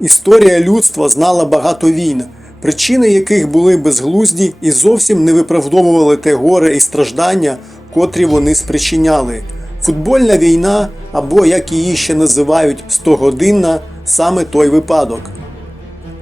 Історія людства знала багато війн, причини яких були безглузді і зовсім не виправдовували те горе і страждання, котрі вони спричиняли. Футбольна війна, або як її ще називають стогодинна, саме той випадок.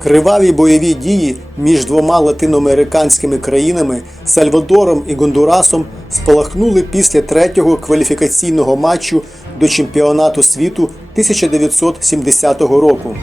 Криваві бойові дії між двома латиноамериканськими країнами Сальвадором і Гондурасом спалахнули після третього кваліфікаційного матчу до чемпіонату світу 1970 року.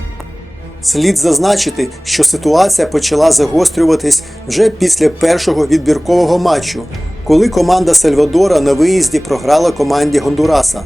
Слід зазначити, що ситуація почала загострюватись вже після першого відбіркового матчу, коли команда Сальвадора на виїзді програла команді Гондураса.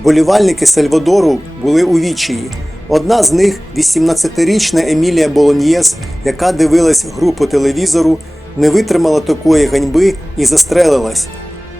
Вболівальники Сальвадору були у відчаї. Одна з них 18-річна Емілія Болоньєс, яка дивилась гру по телевізору, не витримала такої ганьби і застрелилась.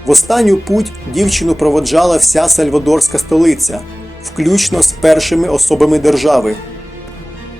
В останню путь дівчину проводжала вся сальвадорська столиця, включно з першими особами держави.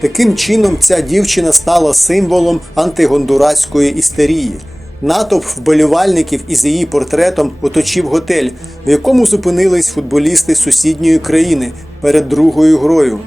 Таким чином, ця дівчина стала символом антигондураської істерії. Натовп вболівальників із її портретом оточив готель, в якому зупинились футболісти сусідньої країни перед другою грою.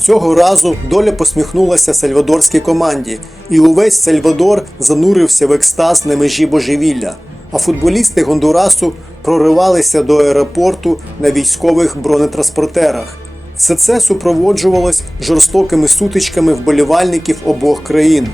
Цього разу доля посміхнулася сальвадорській команді, і увесь Сальвадор занурився в екстаз на межі божевілля, а футболісти Гондурасу проривалися до аеропорту на військових бронетранспортерах. Все це супроводжувалось жорстокими сутичками вболівальників обох країн.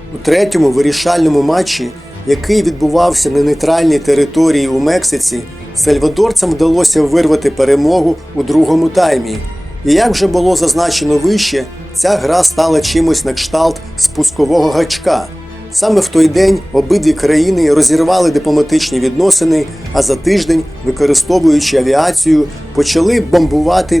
У третьому вирішальному матчі, який відбувався на нейтральній території у Мексиці, сальвадорцям вдалося вирвати перемогу у другому таймі. І як вже було зазначено вище, ця гра стала чимось на кшталт спускового гачка. Саме в той день обидві країни розірвали дипломатичні відносини, а за тиждень, використовуючи авіацію, почали бомбувати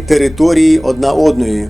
території одна одної.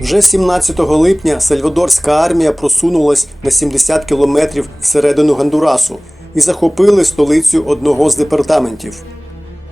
Вже 17 липня сальвадорська армія просунулась на 70 кілометрів всередину Гондурасу і захопили столицю одного з департаментів.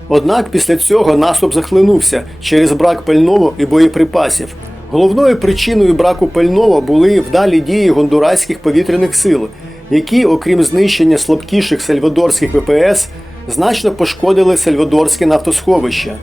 Однак після цього наступ захлинувся через брак пального і боєприпасів. Головною причиною браку пального були вдалі дії гондураських повітряних сил, які, окрім знищення слабкіших сальвадорських ВПС, значно пошкодили сальвадорське нафтосховище.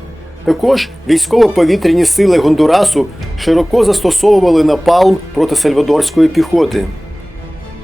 Також військово-повітряні сили Гондурасу широко застосовували напалм проти сальвадорської піхоти.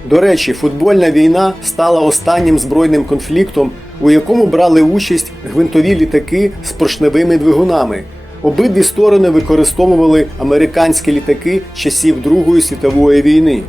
До речі, футбольна війна стала останнім збройним конфліктом, у якому брали участь гвинтові літаки з поршневими двигунами. Обидві сторони використовували американські літаки часів Другої світової війни.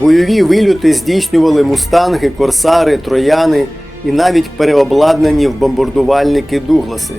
Бойові вильоти здійснювали мустанги, корсари, трояни і навіть переобладнані в бомбардувальники Дугласи.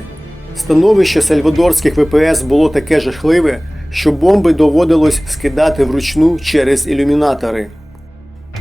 Становище сальвадорських ВПС було таке жахливе, що бомби доводилось скидати вручну через ілюмінатори.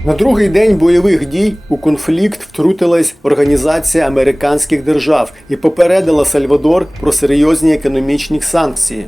На другий день бойових дій у конфлікт втрутилась Організація американських держав і попередила Сальвадор про серйозні економічні санкції.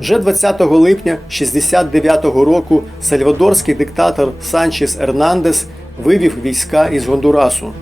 Вже 20 липня 69-го року сальвадорський диктатор Санчес Ернандес вивів війська із Гондурасу.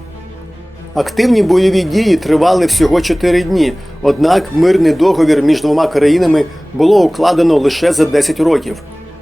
Активні бойові дії тривали всього 4 дні, однак мирний договір між двома країнами було укладено лише за 10 років.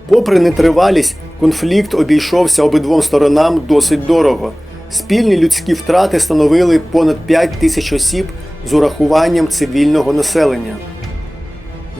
Попри нетривалість, конфлікт обійшовся обидвом сторонам досить дорого. Спільні людські втрати становили понад 5 тисяч осіб з урахуванням цивільного населення.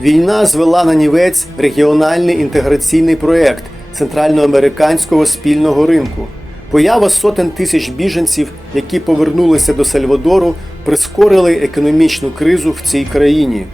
Війна звела на нівець регіональний інтеграційний проєкт центральноамериканського спільного ринку. Поява сотень тисяч біженців, які повернулися до Сальвадору, прискорили економічну кризу в цій країні.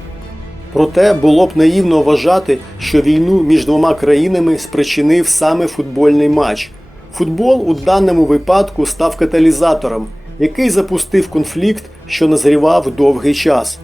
Проте було б наївно вважати, що війну між двома країнами спричинив саме футбольний матч. Футбол у даному випадку став каталізатором, який запустив конфлікт, що назрівав довгий час.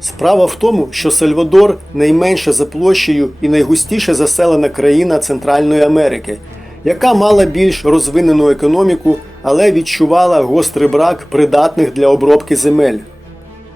Справа в тому, що Сальвадор найменша за площею і найгустіше заселена країна Центральної Америки, яка мала більш розвинену економіку, але відчувала гострий брак придатних для обробки земель.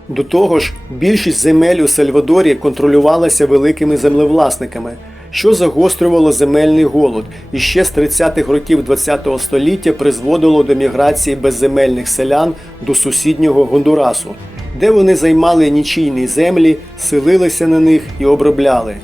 До того ж, більшість земель у Сальвадорі контролювалася великими землевласниками, що загострювало земельний голод і ще з 30-х років ХХ століття призводило до міграції безземельних селян до сусіднього Гондурасу, де вони займали нічийні землі, селилися на них і обробляли.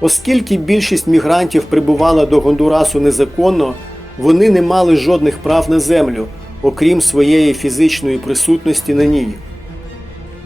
Оскільки більшість мігрантів прибувала до Гондурасу незаконно, вони не мали жодних прав на землю, окрім своєї фізичної присутності на ній.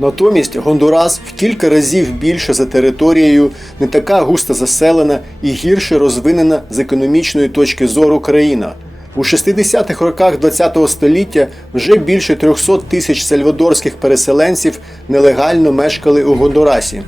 Натомість Гондурас в кілька разів більше за територією, не така густо заселена і гірше розвинена з економічної точки зору країна. У 60-х роках ХХ століття вже більше 300 тисяч сальвадорських переселенців нелегально мешкали у Гондурасі.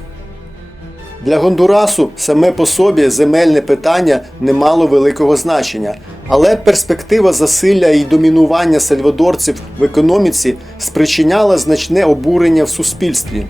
Для Гондурасу саме по собі земельне питання не мало великого значення, але перспектива засилля і домінування сальвадорців в економіці спричиняла значне обурення в суспільстві.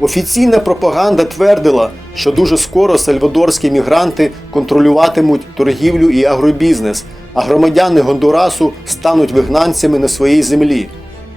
Офіційна пропаганда твердила, що дуже скоро сальвадорські мігранти контролюватимуть торгівлю і агробізнес, а громадяни Гондурасу стануть вигнанцями на своїй землі.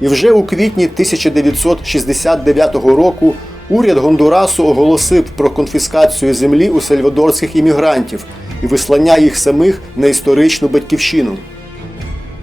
І вже у квітні 1969 року уряд Гондурасу оголосив про конфіскацію землі у сальвадорських іммігрантів і вислання їх самих на історичну батьківщину.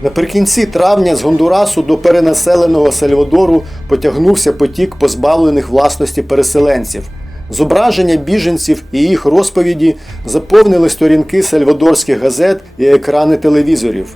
Наприкінці травня з Гондурасу до перенаселеного Сальвадору потягнувся потік позбавлених власності переселенців. Зображення біженців і їх розповіді заповнили сторінки сальвадорських газет і екрани телевізорів.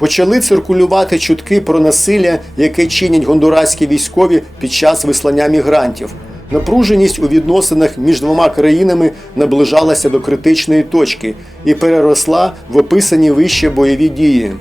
Почали циркулювати чутки про насилля, яке чинять гондураські військові під час вислання мігрантів. Напруженість у відносинах між двома країнами наближалася до критичної точки і переросла в описані вище бойові дії.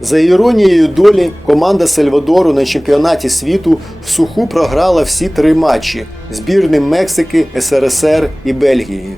За іронією долі, команда Сальвадору на чемпіонаті світу в суху програла всі три матчі збірним Мексики, СРСР і Бельгії.